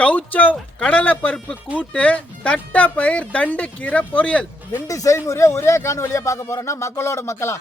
சௌச்சௌ கடலை பருப்பு கூட்டு தட்டை பயிர் தண்டு கீரை பொரியல். ரெண்டு செய்முறையை ஒரே காணொலியா பார்க்க போறோம்னா மக்களோட மக்களா.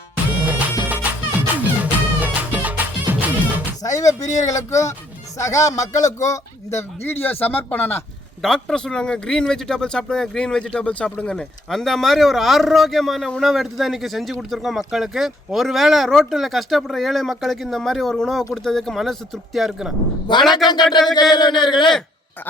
சைவ பிரியர்களுக்கும் சகா மக்களுக்கும் இந்த வீடியோ சமர்ப்பணம்னா. டாக்டர் சொல்லுவாங்க க்ரீன் வெஜிடபிள் சாப்பிடுங்க க்ரீன் வெஜிடபிள் சாப்பிடுங்கன்னு. அந்த மாதிரி ஒரு ஆரோக்கியமான உணவு எடுத்து தான் இன்னைக்கு செஞ்சு கொடுத்துருக்கோம் மக்களுக்கு. ஒருவேளை ரோட்டில் கஷ்டப்படுற ஏழை மக்களுக்கு இந்த மாதிரி ஒரு உணவை கொடுத்ததுக்கு மனசு திருப்தியா இருக்குண்ணா வணக்கம் கட்டுறது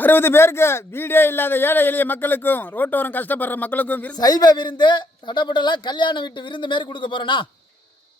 அறுபது பேருக்கு வீடே இல்லாத ஏழை எளிய மக்களுக்கும் ரோட்டோரம் கஷ்டப்படுற மக்களுக்கும் சைவ விருந்து தடப்படலாம் கல்யாண வீட்டு விருந்து மாரி கொடுக்க போறேனா?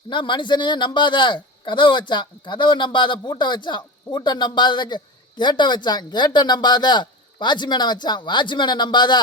என்ன மனுஷனையே நம்பாத கதவை வச்சான். கதவை நம்பாத பூட்டை வச்சான். பூட்டை நம்பாத கேட்டை வச்சான். கேட்டை நம்பாத வாட்ச்மேனை வச்சான். வாட்ச்மேனை நம்பாத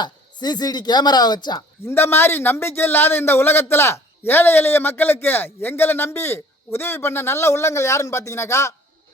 சிசிடி கேமராவை வச்சான். இந்த மாதிரி நம்பிக்கை இல்லாத இந்த உலகத்தில் ஏழை எளிய மக்களுக்கு எங்களை நம்பி உதவி பண்ண நல்ல உள்ளங்கள் யாருன்னு பார்த்தீங்கன்னாக்கா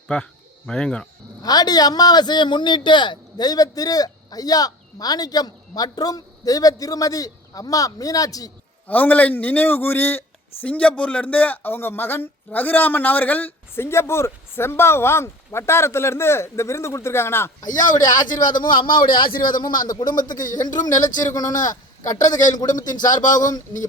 பா பயங்கரம். ஆடி அமாவாசையை முன்னிட்டு தெய்வ திரு ஐயா மாணிக்கம் மற்றும் தெய்வ திருமதி அம்மா மீனாட்சி. அவங்களை நினைவு கூறி சிங்கப்பூர்ல இருந்து அவங்க மகன் ரகுராமன் அவர்கள் சிங்கப்பூர் செம்பா வாங் வட்டாரத்துல இருந்து இந்த விருந்து கொடுத்துருக்காங்கண்ணா. ஐயாவுடைய ஆசீர்வாதமும் அம்மாவுடைய ஆசீர்வாதமும் அந்த குடும்பத்துக்கு என்றும் நிலைச்சிருக்கணும்னு கட்டது கையில் குடும்பத்தின் சார்பாகவும் நீங்க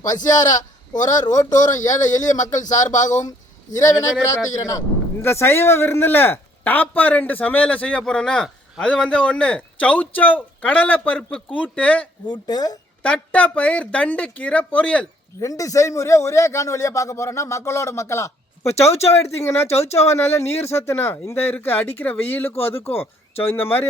பசியார போற ரோட்டோரம் ஏழை எளிய மக்கள் சார்பாகவும் இறைவனை பிரார்த்திக்கிறேன். இந்த சைவ விருந்துல டாப்பா ரெண்டு சமையலை செய்ய போறோம்னா அது வந்து ஒண்ணு. சௌச்சௌ கடலை பருப்பு கூட்டு கூட்டு தட்டை பயிர் தண்டு கீரை பொரியல். ரெண்டு செய்முறையை ஒரே காணொலியா பார்க்க போறோம்னா மக்களோட மக்களா. இப்போ சௌச்சவ் எடுத்தீங்கன்னா சௌச்சவானால நீர் சத்துனா இந்த இருக்க அடிக்கிற வெயிலுக்கும் அதுக்கும். ஸோ இந்த மாதிரி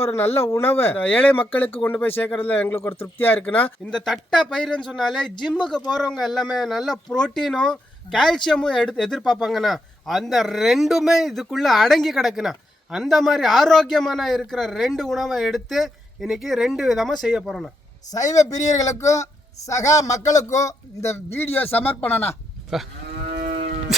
ஒரு நல்ல உணவை ஏழை மக்களுக்கு கொண்டு போய் சேர்க்கறதுல எங்களுக்கு ஒரு திருப்தியா இருக்குன்னா இந்த தட்டை பயிர்னு சொன்னாலே ஜிம்முக்கு போறவங்க எல்லாமே நல்ல புரோட்டீனும் கால்சியமும் எடுத்து எதிர்பார்ப்பாங்கண்ணா அந்த ரெண்டுமே இதுக்குள்ள அடங்கி கிடக்குண்ணா அந்த மாதிரி ஆரோக்கியமான இருக்கிற ரெண்டு உணவை எடுத்து இன்னைக்கு ரெண்டு விதமா செய்ய போறோம்ண்ணா. சைவ பிரியர்களுக்கும் சகா மக்களுக்கும் இந்த வீடியோ சமர்ப்பணம்னா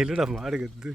இல்லடா மாடு கத்து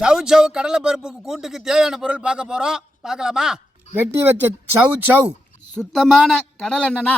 சவு சவு கடலை பருப்புக்கு கூட்டுக்கு தேவையான பொருள் பார்க்க போறோம். பார்க்கலாமா? வெட்டி வச்ச சவு சவு சுத்தமான கடலை எண்ணெய்னா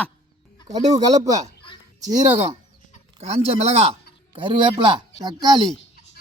கடுகு கலப்பு சீரகம் காஞ்ச மிளகாய் கருவேப்பிலை தக்காளி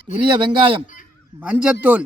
பெரிய வெங்காயம் மஞ்சத்தூள்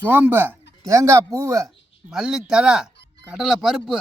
சோம்பு தேங்காய் பூவை மல்லித்தழை கடலை பருப்பு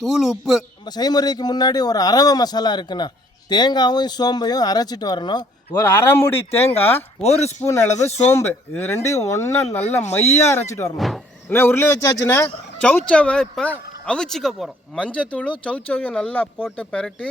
தூள் உப்பு. நம்ம செய்முறைக்கு முன்னாடி ஒரு அரவை மசாலா இருக்குண்ணா. தேங்காயும் சோம்பையும் அரைச்சிட்டு வரணும். ஒரு அரைமுடி தேங்காய் ஒரு ஸ்பூன் அளவு சோம்பு. இது ரெண்டையும் ஒன்றா நல்லா மையாக அரைச்சிட்டு வரணும். என்ன உருளை வச்சாச்சுன்னா சௌச்சவை இப்போ அவிச்சிக்க போகிறோம் மஞ்சத்தூளும் சௌச்சவையும் நல்லா போட்டு பெரட்டி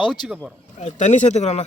அவிச்சிக்க போகிறோம் தண்ணி சேர்த்துக்கிறோண்ணா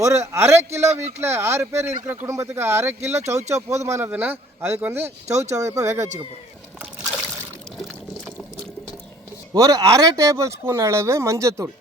ஒரு அரை கிலோ வீட்டில் ஆறு பேர் இருக்கிற குடும்பத்துக்கு அரை கிலோ சவுச்சோ போதுமானதுன்னா அதுக்கு வந்து சௌச்சவை இப்போ வேக வச்சுக்க போகிறோம் ஒரு அரை டேபிள் ஸ்பூன் அளவு மஞ்சத்தூள்.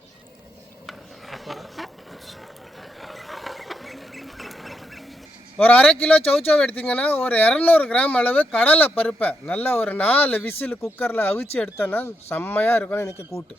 ஒரு அரை கிலோ சவுச்சவ் எடுத்தீங்கன்னா ஒரு இரநூறு கிராம் அளவு கடலை பருப்பை நல்லா ஒரு நாலு விசில் குக்கரில் அவிச்சு எடுத்தோன்னா செம்மையாக இருக்கணும் எனக்கு கூட்டு.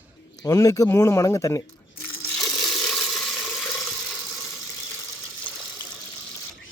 ஒன்றுக்கு மூணு மடங்கு தண்ணி.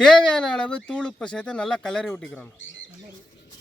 தேவையான அளவு தூள் உப்பை சேர்த்து நல்லா கிளறி விட்டிக்கிறோம்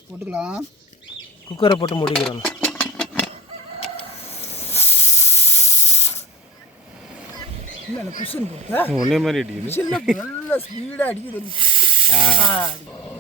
போட்டுக்கலாம். குக்கரை போட்டு முடிக்கிறோம். ஒன்னே மாதிரி அடிக்குது. நல்ல ஸ்பீடாக அடிக்குது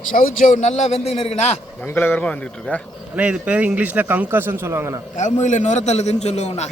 சவு சவு நல்லா வெந்துக்கின்னு இருக்குண்ணா. மங்களகரமாக வந்துகிட்டு இருக்கா? ஆனால் இது பேர் இங்கிலீஷில் கங்கஸ்ன்னு சொல்லுவாங்கண்ணா. தமிழில் நுரத்தழுதுன்னு சொல்லுவோம்ண்ணா.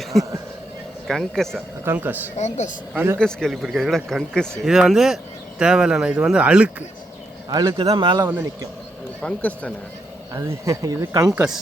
கங்கஸா? கங்கஸ். பங்கஸ் கங்கஸ் கேள்விப்பட்டிருக்கேன். கங்கஸ்? இது வந்து தேவையில்லைண்ணா இது வந்து அழுக்கு. அழுக்கு தான் மேலே வந்து நிற்கும் பங்கஸ் தானே? அது இது கங்கஸ்.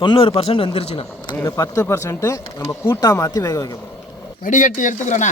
தொண்ணூறு பர்சன்ட் வந்துருச்சுண்ணா. இந்த பத்து பர்சன்ட்டு நம்ம கூட்டா மாற்றி வேக வைக்க போகிறோம் வடிகட்டி எடுத்துக்கிறோண்ணா.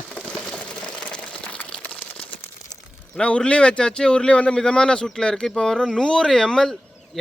நான் உருளி வச்சாச்சு. உருளி வந்து மிதமான சூட்டில் இருக்குது இப்போ ஒரு நூறு எம்எல்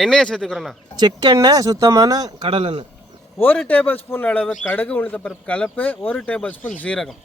எண்ணெயை சேர்த்துக்கிறோண்ணா. செக்கெண்ணெய் சுத்தமான கடலெண்ணெய். ஒரு டேபிள் ஸ்பூன் அளவு கடுகு உளுந்த பருப்பு கலப்பு ஒரு டேபிள் ஸ்பூன் ஜீரகம்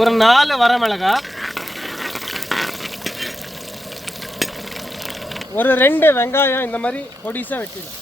ஒரு நாலு வரமிளகா. ஒரு ரெண்டு வெங்காயம் இந்த மாதிரி பொடிசா வெட்டிடலாம்.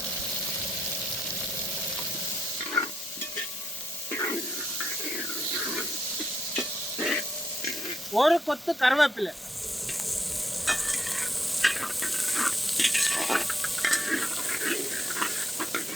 ஒரு கொத்து கருவேப்பிலை.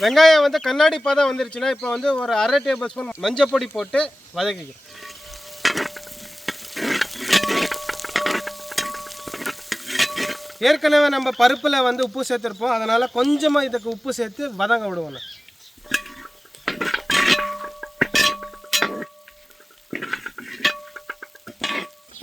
வெங்காயம் வந்து கண்ணாடி பதம் வந்துருச்சுன்னா இப்போ வந்து ஒரு அரை டேபிள் ஸ்பூன் மஞ்சள் பொடி போட்டு வதக்கிக்கிறோம். ஏற்கனவே நம்ம பருப்பில் வந்து உப்பு சேர்த்துருப்போம். அதனால் கொஞ்சமாக இதுக்கு உப்பு சேர்த்து வதங்க விடுவோம்.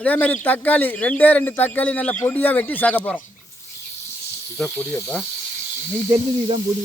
நான். அதே மாதிரி தக்காளி ரெண்டே ரெண்டு தக்காளி நல்லா பொடியாக வெட்டி சாக்க போகிறோம் இதான் பொடியாப்பா? நீ தெரிஞ்சது இதுதான் பொடி.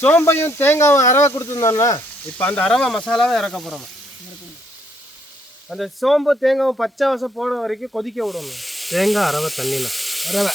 சோம்பையும் தேங்காயும் அரவை கொடுத்துருந்தோம்னா இப்போ அந்த அரவை மசாலாவை இறக்க போகிறோம் அந்த சோம்பு தேங்காயும் பச்சை வசம் போட வரைக்கும் கொதிக்க விடணும். தேங்காய் அரவை தண்ணியில் ரவை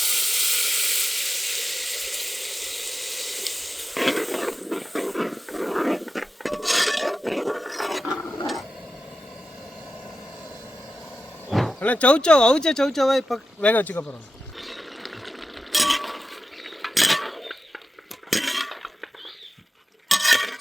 ஆனால் சவுச்சவ் அவிச்ச சவுச்சவை இப்போ வேக வச்சுக்க போகிறோம்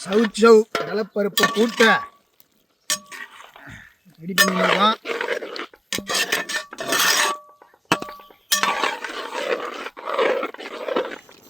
சவு சவு கடலப்பருப்பு கூட்ட. ரெடி பண்ணிக்கலாம்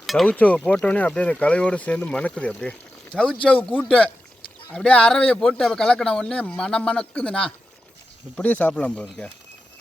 சவுச்சவை போட்டோடனே அப்படியே அந்த கலையோடு சேர்ந்து மணக்குது அப்படியே. சவு சவு கூட்டு. அப்படியே அரவையை போட்டு அப்போ கலக்கின உடனே மனம் மணக்குதுண்ணா இப்படியே சாப்பிடலாம் ஆ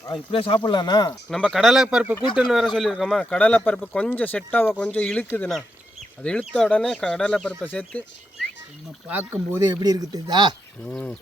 இப்படியே சாப்பிட்லாண்ணா. நம்ம கடலை பருப்பு கூட்டுன்னு வேற சொல்லியிருக்கோமா? கடலை பருப்பு கொஞ்சம் செட்டாக கொஞ்சம் இழுக்குதுண்ணா. அது இழுத்த உடனே கடலை பருப்பை சேர்த்து நம்ம பார்க்கும்போது எப்படி இருக்குதுதா ம்.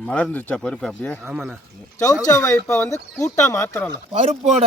மலர்ந்துருச்சா பருப்பு அப்படியே? ஆமாண்ணா. சவுச்சவை இப்போ வந்து கூட்டாக மாத்திரம்ண்ணா பருப்போட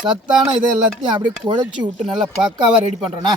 சத்தான இதை எல்லாத்தையும் அப்படியே குழச்சி விட்டு நல்லா பக்காவாக ரெடி பண்ணுறோண்ணா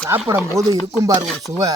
சாப்பிடும்போது இருக்கும் பாரு ஒரு சுவை.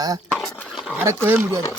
மறக்கவே முடியாது.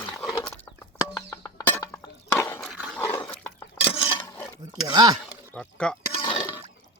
ஓகேவா பக்கா.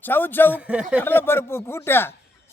சவு சவு. கடலைப்பருப்பு கூட்ட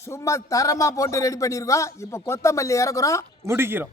சும்மா தரமாக போட்டு ரெடி பண்ணியிருக்கோம். இப்போ கொத்தமல்லி இறக்குறோம். முடிக்கிறோம்.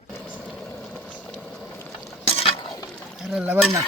வேற லெவல்ண்ணா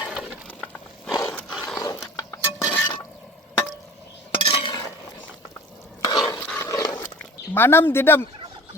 மனம் திடம்.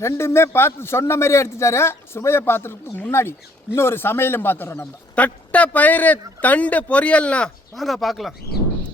ரெண்டுமே பார்த்து சொன்ன மாதிரியே எடுத்துட்டாரு. சுவையை பார்த்துறதுக்கு முன்னாடி இன்னொரு சமையலும் பார்த்துறோம் நம்ம. தட்டை பயிறு தண்டு பொரியல்ண்ணா வாங்க பார்க்கலாம்.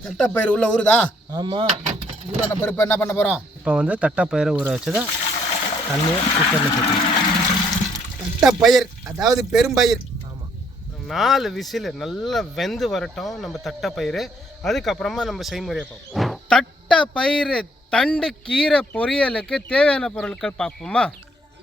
தட்டைப்பயிர் உள்ள ஊறுதா? ஆமாம் ஊறான பருப்பு என்ன பண்ண போகிறோம் இப்போ வந்து தட்டை பயிரை ஊற வச்சதை தண்ணியை குக்கரில் சேர்த்து தட்டைப்பயிர் அதாவது பெரும்பயிர் ஆமாம் நாலு விசில் நல்லா வெந்து வரட்டும் நம்ம தட்டை பயிறு. அதுக்கப்புறமா நம்ம செய்முறையை பார்ப்போம். தட்டை பயிறு தண்டு கீரை பொரியலுக்கு தேவையான பொருட்கள் பார்ப்போமா?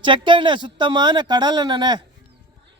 செக்கெண்ணெய் சுத்தமான கடலெண்ணெய்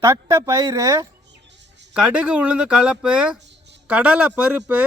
தட்டை பயிறு கடுகு உளுந்து கலப்பு கடலை பருப்பு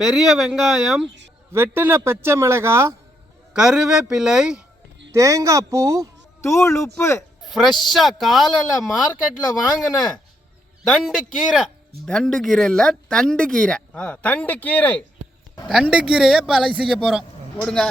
பெரிய வெங்காயம் வெட்டின பச்சை மிளகாய் கருவேப்பிலை தேங்காய் பூ தூள் உப்பு. ஃப்ரெஷ்ஷாக காலையில் மார்க்கெட்டில் வாங்கின தண்டு கீரை. தண்டு கீரை இல்லை தண்டு கீரை. ஆ தண்டு கீரை. தண்டு கீரையை இப்போ அலசிக்க போகிறோம் போடுங்க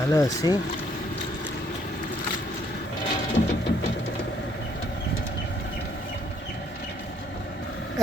அலசி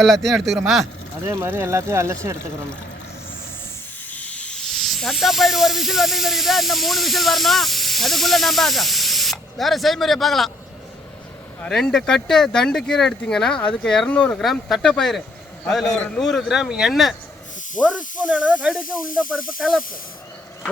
எல்லாத்தையும் எடுத்துக்கிறோமா? அதே மாதிரி எல்லாத்தையும் அலசி எடுத்துக்கிறோம் தட்டைப்பயிர் ஒரு விசில் வந்துட்டு இருக்குது. இன்னும் மூணு விசில் வரணும். அதுக்குள்ளே நம்ம வேற செய்முறையை பார்க்கலாம். ரெண்டு கட்டு தண்டு கீரை எடுத்தீங்கன்னா அதுக்கு இரநூறு கிராம் தட்டைப்பயிறு அதில் ஒரு நூறு கிராம் எண்ணெய் ஒரு ஸ்பூன் அளவு கடுகு உளுந்த பருப்பு கலப்பு.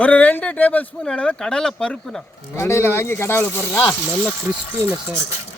ஒரு ரெண்டு டேபிள் ஸ்பூன் அளவு கடலை பருப்புண்ணா. கடையில் வாங்கி கடாவில் போடுறா நல்ல கிறிஸ்பினஸ்ஸாக இருக்கும்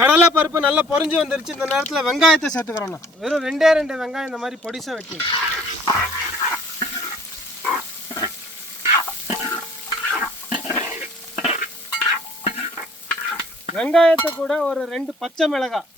கடலை பருப்பு நல்லா பொரிஞ்சு வந்துருச்சு. இந்த நேரத்தில் வெங்காயத்தை சேர்த்துக்கிறோண்ணா வெறும் ரெண்டே ரெண்டு வெங்காயம் இந்த மாதிரி பொடிசாக வைக்கணும் வெங்காயத்தை கூட ஒரு ரெண்டு பச்சை மிளகாய்.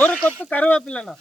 ஒரு கொத்து கருவேப்பிலைண்ணா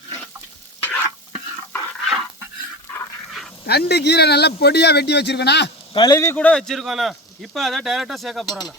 தண்டு கீரை நல்லா பொடியாக வெட்டி வச்சிருக்கணா கழுவி கூட வச்சிருக்கோண்ணா இப்போ அதை டைரெக்டாக சேர்க்க போகிறோண்ணா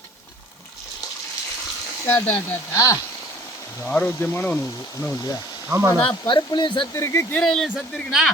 இது ஆரோக்கியமான உணவு உணவு இல்லையா? ஆமாண்ணா. பருப்புலையும் சத்து இருக்கு கீரையிலையும் சத்து இருக்குண்ணா.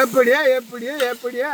எப்படியா எப்படியா எப்படியா.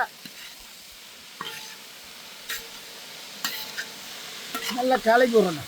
நல்லா கலக்கி விட்றோண்ணா.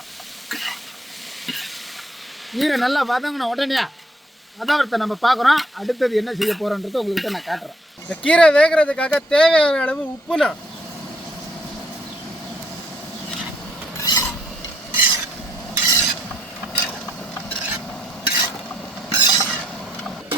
கீரை நல்லா வதங்கணும் உடனே கதாவரத்தை நம்ம பார்க்குறோம். அடுத்தது என்ன செய்ய போகிறோன்றதை உங்கள்கிட்ட நான் காட்டுறேன். இந்த கீரை வேகிறதுக்காக தேவையான அளவு உப்புனா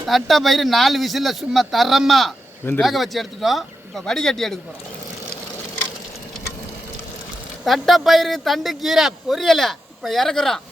தட்டை பயிறு நாலு விசிலில் சும்மா தரமாக வேக வச்சு எடுத்துட்டோம். இப்போ வடிகட்டி எடுக்க போகிறோம் தட்டைப்பயிறு தண்டு கீரை பொரியலை இப்போ இறக்குறோம்.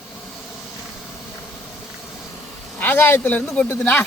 ஆகாயத்துல இருந்து கொட்டுதுண்ணா.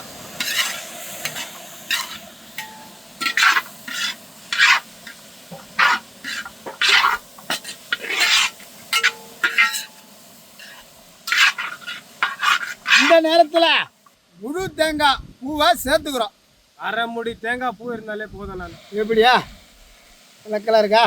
இந்த நேரத்தில் முழு தேங்காய் பூவை சேர்த்துக்கிறோம். அரை முடி தேங்காய் பூ இருந்தாலே போதும் நான். எப்படியா? விளக்கெல்லாம் இருக்கா?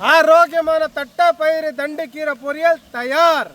ஆரோக்கியமான தட்டா பயிறு தண்டு கீரை பொரியல் தயார்.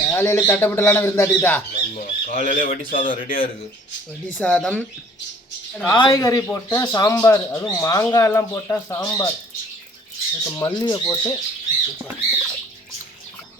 காலையில் தட்டப்பட்டலான விருந்தாட்டிக்கிட்டா? காலையிலே வடி சாதம் ரெடியாக இருக்குது வடி சாதம். காய்கறி போட்ட சாம்பார் அதுவும் மாங்காய் எல்லாம் போட்டா சாம்பார். இதுக்கு மல்லியை போட்டு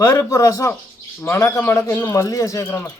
பருப்பு ரசம். மணக்க மணக்க இன்னும் மல்லியை சேர்க்குறேண்ணா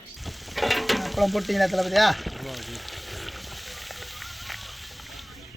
அப்பளம் போட்டிங்களா தளபதியா?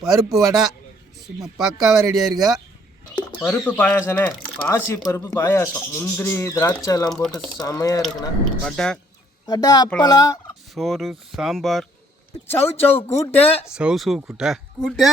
பருப்பு வடை. சும்மா பக்காவாக ரெடியாக இருக்கா? பருப்பு பாயாசனே. பாசி பருப்பு பாயாசம். முந்திரி திராட்சை எல்லாம் போட்டு செமையாக இருக்குண்ணா. வடை வடை அப்பளம். சோறு சாம்பார். சவு சவு கூட்டு. சவுசு குட்டை. கூட்டு.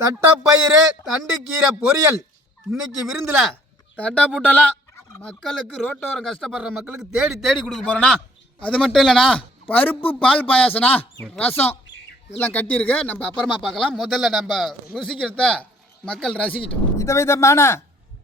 தட்டைப்பயிறு தண்டு கீரை பொரியல். இன்னைக்கு விருந்தில் தட்டை புட்டலாம் மக்களுக்கு ரோட்டோரம் கஷ்டப்படுற மக்களுக்கு தேடி தேடி கொடுக்க போகிறேண்ணா அது மட்டும் இல்லைண்ணா பருப்பு பால் பாயாசனா ரசம் இதெல்லாம் கட்டியிருக்கு. நம்ம அப்புறமா பார்க்கலாம். முதல்ல நம்ம ருசிக்கிறத மக்கள் ரசிக்கட்டும். விதவிதமான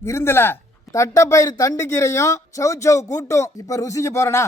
விருந்தில் தட்டைப்பயிறு தண்டு கீரையும் சவு சவு கூட்டும். இப்போ ருசிக்க போகிறேண்ணா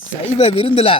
சைவ விருந்தில்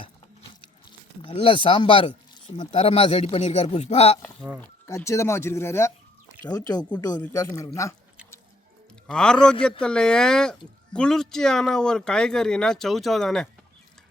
நல்ல சாம்பார். சும்மா தரமாக ரெடி பண்ணியிருக்காரு புஷ்பா. கச்சிதமாக வச்சிருக்கிறாரு. சவு சவு கூட்டு ஒரு வித்தியாசமாக இருக்குண்ணா ஆரோக்கியத்திலேயே குளிர்ச்சியான ஒரு காய்கறினா சௌச்சௌ தானே.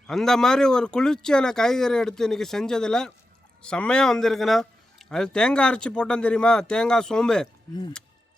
அந்த மாதிரி ஒரு குளிர்ச்சியான காய்கறி எடுத்து இன்னைக்கு செஞ்சதில் செம்மையாக வந்திருக்குண்ணா. அது தேங்காய் அரைச்சி போட்டோம் தெரியுமா? தேங்காய் சோம்பு.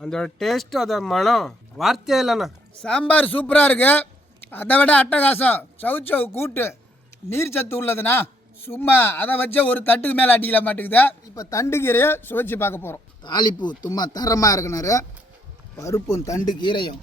அந்த டேஸ்ட் அதோட மனம் வார்த்தையே இல்லைண்ணா. சாம்பார் சூப்பராக இருக்கு. அதை விட அட்டகாசம். சவு சவு கூட்டு. நீர் சத்து உள்ளதுண்ணா. சும்மா அதை வச்ச ஒரு தட்டுக்கு மேலே அடிக்கல மாட்டேங்குது இப்போ தண்டு கீரையை சுவைச்சு பார்க்க போகிறோம் தாளிப்பு சும்மா தரமாக இருக்குனாரு. பருப்பும் தண்டு கீரையும்.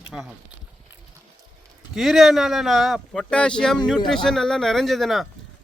கீரைனாலண்ணா பொட்டாசியம் நியூட்ரிஷன் எல்லாம் நிறைஞ்சதுண்ணா.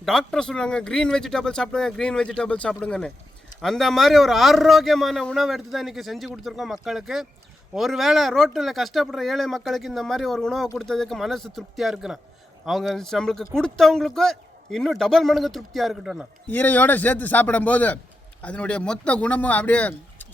டாக்டர் சொல்லுவாங்க க்ரீன் வெஜிடபிள் சாப்பிடுங்க க்ரீன் வெஜிடபிள் சாப்பிடுங்கன்னு. அந்த மாதிரி ஒரு ஆரோக்கியமான உணவு எடுத்து தான் இன்றைக்கி செஞ்சு கொடுத்துருக்கோம் மக்களுக்கு. ஒரு வேளை ரோட்டில் கஷ்டப்படுற ஏழை மக்களுக்கு இந்த மாதிரி ஒரு உணவை கொடுத்ததுக்கு மனசு திருப்தியாக இருக்குண்ணா. அவங்க நம்மளுக்கு கொடுத்தவங்களுக்கு இன்னும் டபுள் மடங்கு திருப்தியாக இருக்கட்டும்ண்ணா. ஈரையோடு சேர்த்து சாப்பிடும்போது அதனுடைய மொத்த குணமும் அப்படியே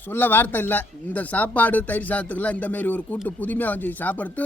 சொல்ல வார்த்தை இல்லை. இந்த சாப்பாடு தயிர் சாதத்துக்கெல்லாம் இந்தமாரி ஒரு கூட்டு புதுமையாக வந்து சாப்பிட்றது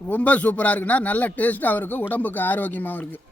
ரொம்ப சூப்பராக இருக்குன்னா நல்ல டேஸ்ட்டாகவும் இருக்குது உடம்புக்கு ஆரோக்கியமாகவும் இருக்குது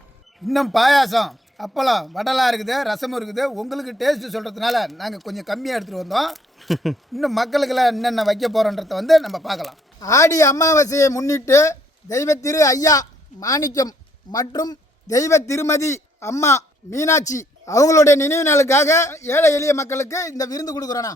இன்னும் பாயாசம். அப்பளம் வடலாம் இருக்குது ரசமும் இருக்குது. உங்களுக்கு டேஸ்ட்டு சொல்கிறதுனால நாங்கள் கொஞ்சம் கம்மியாக எடுத்துகிட்டு வந்தோம். இன்னும் மக்களுக்கெல்லாம் என்னென்ன வைக்க போகிறோன்றத வந்து நம்ம பார்க்கலாம். ஆடி அமாவாசையை முன்னிட்டு தெய்வ திரு ஐயா மாணிக்கம் மற்றும் தெய்வ திருமதி அம்மா மீனாட்சி அவங்களுடைய நினைவு நாளுக்காக ஏழை எளிய மக்களுக்கு இந்த விருந்து கொடுக்குறோண்ணா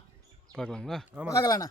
பார்க்கலாங்களா? பார்க்கலாண்ணா.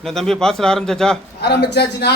என்ன தம்பி பாசல் ஆரம்பிச்சாச்சா? ஆரம்பிச்சாச்சுண்ணா.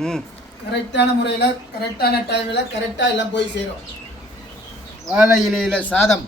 ம். கரெக்டான முறையில் கரெக்டான டைமில் கரெக்டாக எல்லாம் போய் சேரும். வாழை இலையில் சாதம்.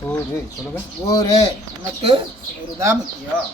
சோறு சொல்லுங்க. சோறு. நமக்கு சோறு தான் முக்கியம்.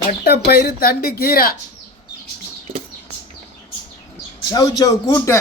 பட்டைப்பயிறு தண்டு கீரை. சவு சவு கூட்டு.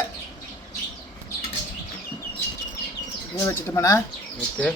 இதே வச்சுட்டோம்ண்ணா ஓகே.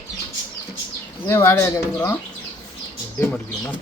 இதே இலை எடுக்கிறோம் அப்படியே மடிக்கணுமா?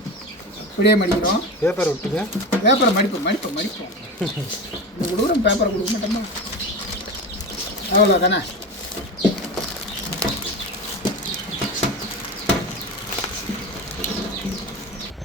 இப்படியே மடிக்கிறோம். பேப்பர் விட்டுங்க பேப்பரை மடிப்போம் மடிப்போம் மடிப்போம். இது கொடுக்குறோம் பேப்பரை கொடுக்க மாட்டோமா? அவ்வளோ தானே?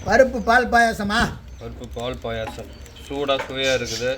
பருப்பு பால் பாயாசமா? பருப்பு பால் பாயாசம். சூடாக சுவையாக இருக்குது.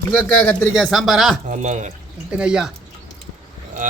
முருங்கக்காய் கத்திரிக்காய் சாம்பாரா? ஆமாங்க. கட்டுங்க ஐயா.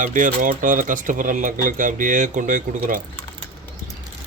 அப்படியே ரோட்டோர கஷ்டப்படுற மக்களுக்கு அப்படியே கொண்டு போய் கொடுக்குறோம்.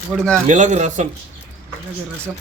போடுங்க மிளகு ரசம். மிளகு ரசம்.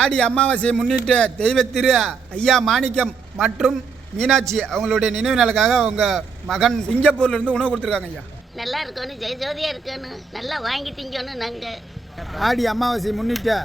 ஆடி அமாவாசையை முன்னிட்டு தெய்வ திரு ஐயா மாணிக்கம் மற்றும் மீனாட்சி அவங்களுடைய நினைவு நாளுக்காக அவங்க மகன் சிங்கப்பூர்ல இருந்து உணவு கொடுத்துருக்காங்க ஐயா. நல்லா இருக்கணும் ஜெய ஜோதியாக இருக்கணும். நல்லா வாங்கி திங்கணும் நாங்கள் ஆடி அமாவாசையை முன்னிட்டு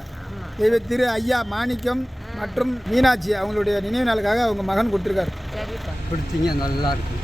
தெய்வ திரு ஐயா மாணிக்கம் மற்றும் மீனாட்சி அவங்களுடைய நினைவு நாளுக்காக அவங்க மகன் கொடுத்துருக்காரு. கொடுத்தீங்க நல்லா இருக்கும்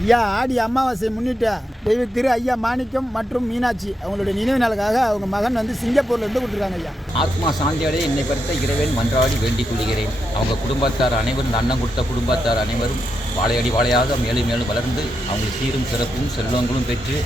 ஐயா ஆடி அமாவாசை முன்னிட்டு தெய்வ திரு ஐயா மாணிக்கம் மற்றும் மீனாட்சி அவங்களுடைய நினைவு நாளுக்காக அவங்க மகன் வந்து சிங்கப்பூர்ல இருந்து கொடுத்துருக்காங்க ஐயா. ஆத்மா சாந்தியடைய என்னை பருத்த இறைவன் மன்றாடி வேண்டிக் கொள்கிறேன். அவங்க குடும்பத்தார் அனைவரும் இந்த அண்ணன் கொடுத்த குடும்பத்தார் அனைவரும் வாழையடி வாழையாக மேலும் மேலும் வளர்ந்து அவங்க சீரும் சிறப்பும் செல்வங்களும் பெற்று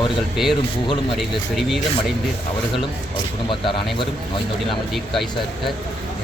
அவர்கள் பேரும் புகழும் அடைந்து பெருவீதம் அடைந்து அவர்களும் அவர் குடும்பத்தார் அனைவரும் நோய் நொடி நாமல் தீர்க்காய்சா இருக்க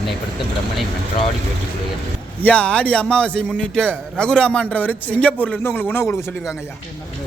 என்னை படுத்த பிரம்மனை மன்றாடி வேண்டிக் கொள்கிறேன். ஐயா ஆடி அமாவாசை முன்னிட்டு ரகுராமான்றவர் சிங்கப்பூர்ல இருந்து உங்களுக்கு உணவு கொடுக்க சொல்லியிருக்காங்க ஐயா.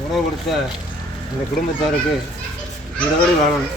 உணவு கொடுத்த இந்த குடும்பத்தாருக்கு வாழணும்.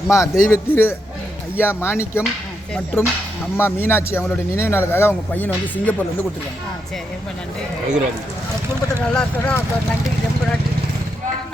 அம்மா தெய்வ திரு ஐயா மாணிக்கம் மற்றும் அம்மா மீனாட்சி அவங்களுடைய நினைவு நாளுக்காக அவங்க பையன் வந்து சிங்கப்பூர்ல இருந்து கொடுத்துருக்காங்க. குடும்பத்தில் நல்லா இருக்கணும். அவங்க நன்றி ரொம்ப நன்றி.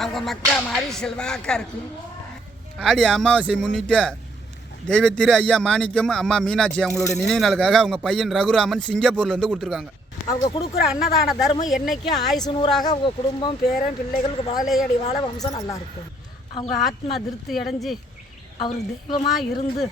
அவங்க மக்கா மாதிரி செல்வாக்கா இருக்கும் ஆடி அமாவாசை முன்னிட்டு தெய்வத்திரு ஐயா மாணிக்கம் அம்மா மீனாட்சி அவங்களுடைய நினைவு நாளுக்காக அவங்க பையன் ரகுராமன் சிங்கப்பூர்லேருந்து கொடுத்துருக்காங்க. அவங்க கொடுக்குற அன்னதான தர்மம் என்றைக்கும் ஆயுசு நூறாக அவங்க குடும்பம் பேரன் பிள்ளைகளுக்கு வாழையடி வாழ வம்சம் நல்லா இருக்கும். அவங்க ஆத்மா திருப்தி அடைஞ்சு அவர் தெய்வமாக இருந்து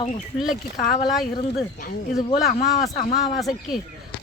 அவங்க பிள்ளைக்கு காவலாக இருந்து இது போல் அமாவாசை அமாவாசைக்கு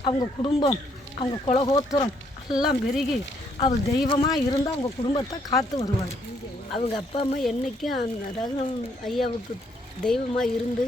அவங்க குடும்பம் அவங்க குலகோத்திரம் எல்லாம் பெருகி அவர் தெய்வமாக இருந்து அவங்க குடும்பத்தை காத்து வருவார். அவங்க அப்பா அம்மா என்றைக்கும் அந்த ரகுரம் ஐயாவுக்கு தெய்வமாக இருந்து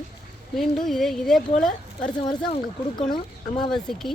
மீண்டும் இதே இதே போல் வருஷம் வருஷம் அவங்க கொடுக்கணும் அமாவாசைக்கு.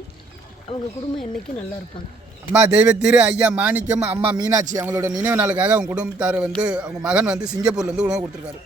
அவங்க குடும்பம் என்றைக்கும் நல்லா இருப்பாங்க. அம்மா தெய்வ திரு ஐயா மாணிக்கம் அம்மா மீனாட்சி அவங்களோட நினைவு நாளுக்காக அவங்க குடும்பத்தார் வந்து அவங்க மகன் வந்து சிங்கப்பூர்ல இருந்து உணவு கொடுத்துருக்காரு.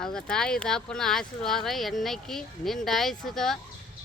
அவங்க தாய் தாப்பனும் ஆசீர்வாதம் என்னைக்கு நீண்ட ஆயுசுக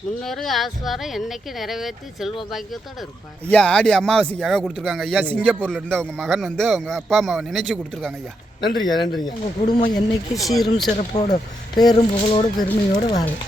முன்னேறு ஆசீர்வாதம் என்னைக்கு நிறைவேற்றி செல்வ பாக்கியத்தோடு இருப்பாங்க ஐயா ஆடி அமாவாசைக்காக கொடுத்துருக்காங்க. ஐயா சிங்கப்பூர்ல இருந்து அவங்க மகன் வந்து அவங்க அப்பா அம்மாவை நினைச்சு கொடுத்துருக்காங்க ஐயா. நன்றிங்க நன்றிங்க. அவங்க குடும்பம் என்னைக்கு சீரும் சிறப்போடு பேரும் புகழோடு பெருமையோடு வாழும்.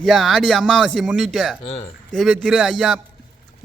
ஐயா ஆடி அமாவாசையை முன்னிட்டு தெய்வ திரு ஐயா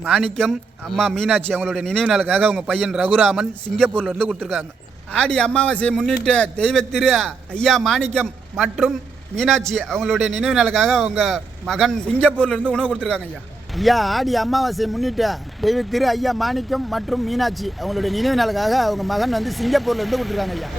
மாணிக்கம் அம்மா மீனாட்சி அவங்களுடைய நினைவு நாளுக்காக அவங்க பையன் ரகுராமன் சிங்கப்பூர்ல இருந்து கொடுத்துருக்காங்க. ஆடி அமாவாசையை முன்னிட்டு தெய்வ திரு ஐயா மாணிக்கம் மற்றும் மீனாட்சி அவங்களுடைய நினைவு நாளுக்காக அவங்க மகன் சிங்கப்பூர்ல இருந்து உணவு கொடுத்துருக்காங்க ஐயா. ஐயா ஆடி அமாவாசையை முன்னிட்டு தெய்வ திரு ஐயா மாணிக்கம் மற்றும் மீனாட்சி அவங்களுடைய நினைவு நாளுக்காக அவங்க மகன் வந்து சிங்கப்பூர்ல இருந்து கொடுத்துருக்காங்க ஐயா.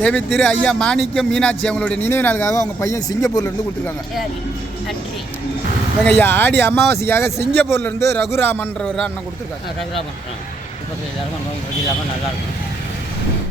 தெய்வ திரு ஐயா மாணிக்கம் மீனாட்சி அவங்களுடைய நினைவு நாளுக்காக அவங்க பையன் சிங்கப்பூர்ல இருந்து கொடுத்துருக்காங்க. இவங்க ஐயா ஆடி அமாவாசைக்காக சிங்கப்பூர்ல இருந்து ரகுராமன்ற. ஒரு அண்ணன் கொடுத்துருக்காங்க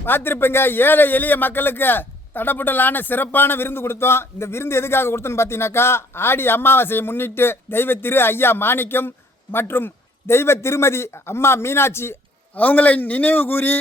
பார்த்துருப்பீங்க ஏழை எளிய மக்களுக்கு தடப்புடலான சிறப்பான விருந்து கொடுத்தோம். இந்த விருந்து எதுக்காக கொடுத்தோன்னு பார்த்தீங்கன்னாக்கா ஆடி அமாவாசையை முன்னிட்டு தெய்வ திரு ஐயா மாணிக்கம் மற்றும் தெய்வ திருமதி அம்மா மீனாட்சி அவங்களை நினைவு கூறி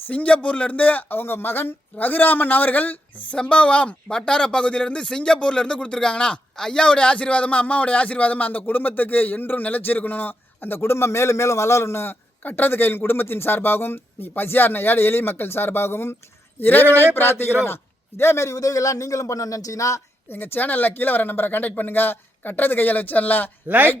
சிங்கப்பூர்லேருந்து அவங்க மகன் ரகுராமன் அவர்கள் செம்பவாம் வட்டார பகுதியிலேருந்து சிங்கப்பூர்ல இருந்து கொடுத்துருக்காங்கண்ணா. ஐயாவுடைய ஆசீர்வாதமாக அம்மாவுடைய ஆசீர்வாதமாக அந்த குடும்பத்துக்கு என்றும் நிலைச்சிருக்கணும். அந்த குடும்பம் மேலும் மேலும் வளரணும். கட்டுறது கையின் குடும்பத்தின் சார்பாகவும் நீ பசியாரின ஏழை எளிய மக்கள் சார்பாகவும் இறைவனை பிரார்த்திக்கிறோம். இதே மாதிரி உதவிகள்லாம் நீங்களும் பண்ணணும்னு நினச்சிங்கன்னா எங்கள் சேனலில் கீழே வர நம்பரை கான்டாக்ட் பண்ணுங்க. கட்டுறது கையில் சேனலில் லைக்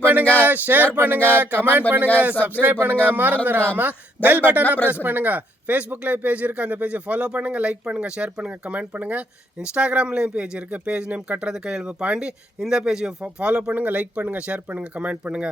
பண்ணுங்க ஷேர் பண்ணுங்க கமெண்ட் பண்ணுங்க சப்ஸ்கிரைப் பண்ணுங்க மறந்துடாம பெல் பட்டனை பிரஸ் பண்ணுங்க. ஃபேஸ்புக்ல பேஜ் இருக்கு அந்த பேஜை ஃபாலோ பண்ணுங்க லைக் பண்ணுங்க ஷேர் பண்ணுங்க கமெண்ட் பண்ணுங்க. இன்ஸ்டாகிராம்லயும் பேஜ் இருக்கு பேஜ் நேம் கட்டுறது கையெழுவு பாண்டி. இந்த பேஜை ஃபாலோ பண்ணுங்க லைக் பண்ணுங்க ஷேர் பண்ணுங்க கமெண்ட் பண்ணுங்க.